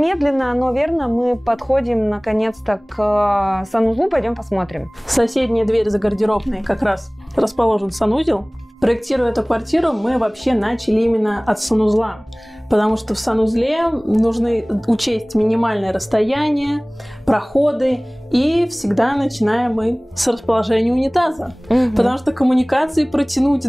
Медленно, но верно мы подходим наконец-то к э, санузлу. Пойдем посмотрим. Соседняя дверь за гардеробной как раз расположен санузел. Проектируя эту квартиру, мы вообще начали именно от санузла, потому что в санузле нужно учесть минимальное расстояние, проходы и всегда начинаем мы с расположения унитаза. Угу. Потому что коммуникации протянуть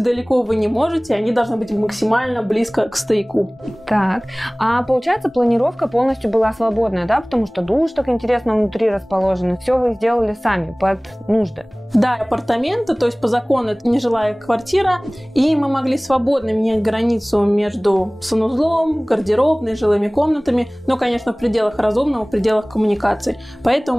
далеко вы не можете, они должны быть максимально близко к стояку. Так, а получается планировка полностью была свободная, да? Потому что душ так интересно внутри расположен. Все вы сделали сами под нужды. Да, апартаменты, то есть по закону это нежилая квартира, и мы могли свободно менять границу между санузлом, гардеробной, жилыми комнатами, но, конечно, в пределах разумного, в пределах коммуникации. Поэтому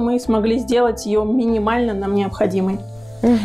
мы смогли сделать ее минимально нам необходимой.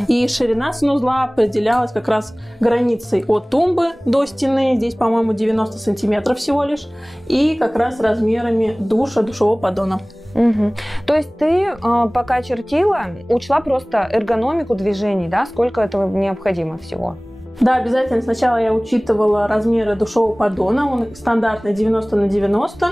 И ширина санузла определялась как раз границей от тумбы до стены, здесь, по-моему, 90 сантиметров всего лишь, и как раз размерами душа, душевого поддона. Угу. То есть ты, э, пока чертила, учла просто эргономику движений, да? Сколько этого необходимо всего? Да, обязательно. Сначала я учитывала размеры душевого поддона. Он стандартный 90 на 90.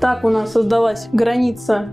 Так у нас создалась граница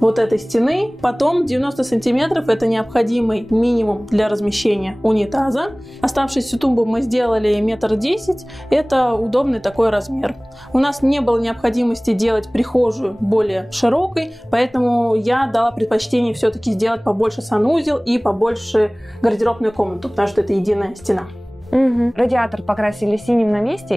вот этой стены. Потом 90 сантиметров – это необходимый минимум для размещения унитаза. Оставшуюся тумбу мы сделали метр десять. Это удобный такой размер. У нас не было необходимости делать прихожую более широкой, поэтому я дала предпочтение все-таки сделать побольше санузел и побольше гардеробную комнату, потому что это единая стена. Угу. Радиатор покрасили синим на месте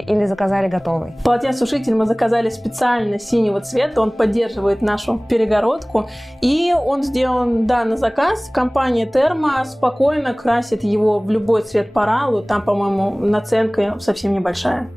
или заказали готовый? Полотенцесушитель мы заказали специально синего цвета, он поддерживает нашу перегородку. И он сделан, да, на заказ. Компания Термо спокойно красит его в любой цвет по ралу. Там, по-моему, наценка совсем небольшая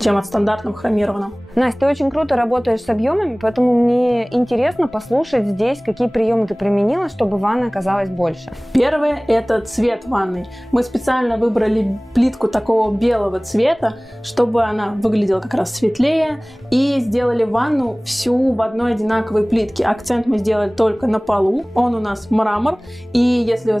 чем от стандартного хромированного. Настя, ты очень круто работаешь с объемами, поэтому мне интересно послушать здесь, какие приемы ты применила, чтобы ванна оказалась больше. Первое – это цвет ванной. Мы специально выбрали плитку такого белого цвета, чтобы она выглядела как раз светлее, и сделали ванну всю в одной одинаковой плитке. Акцент мы сделали только на полу, он у нас мрамор, и если вы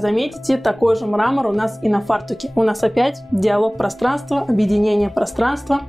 заметите, такой же мрамор у нас и на фартуке. У нас опять диалог пространства, объединение пространства,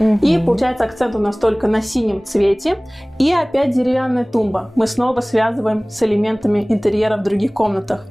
Угу. И получается акцент у нас только на синем цвете. И опять деревянная тумба. Мы снова связываем с элементами интерьера в других комнатах.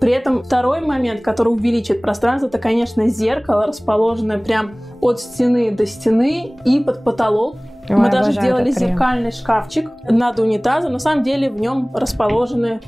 При этом второй момент, который увеличит пространство, это, конечно, зеркало, расположенное прям от стены до стены и под потолок. Ой, Мы даже сделали зеркальный шкафчик над унитазом. На самом деле в нем расположены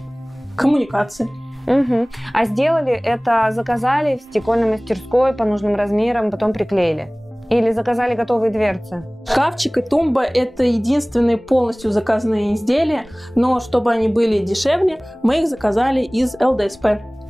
коммуникации. Угу. А сделали это, заказали в стекольной мастерской по нужным размерам, потом приклеили? Или заказали готовые дверцы? Шкафчик и тумба – это единственные полностью заказные изделия, но чтобы они были дешевле, мы их заказали из ЛДСП.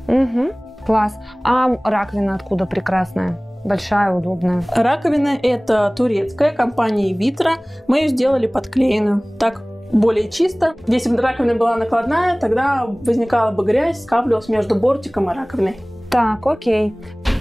Угу. Класс. А раковина откуда прекрасная? Большая, удобная. Раковина – это турецкая, компания Витра. Мы ее сделали подклеенную. Так более чисто. Если бы раковина была накладная, тогда возникала бы грязь, скапливалась между бортиком и раковиной. Так, окей.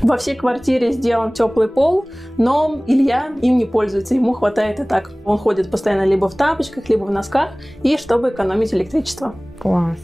Во всей квартире сделан теплый пол, но Илья им не пользуется, ему хватает и так. Он ходит постоянно либо в тапочках, либо в носках, и чтобы экономить электричество. Класс.